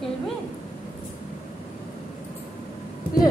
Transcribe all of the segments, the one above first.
तेल में? ले।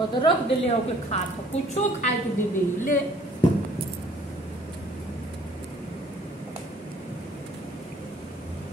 अदरक दिले ओके खा तो कुछो खाए तो के देबे ले।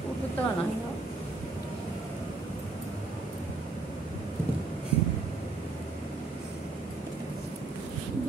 उठता तो नहीं हो।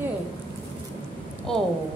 ये। ओ।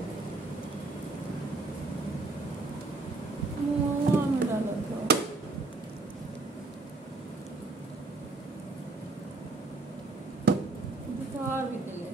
저 밑에.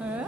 에?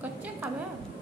같이 가면.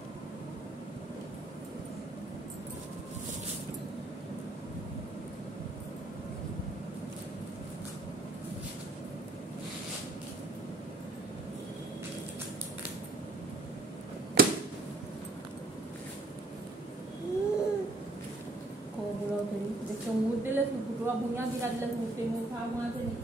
Lo que de que un útil es un futuro abuña dirá de las mujeres mujer más de mi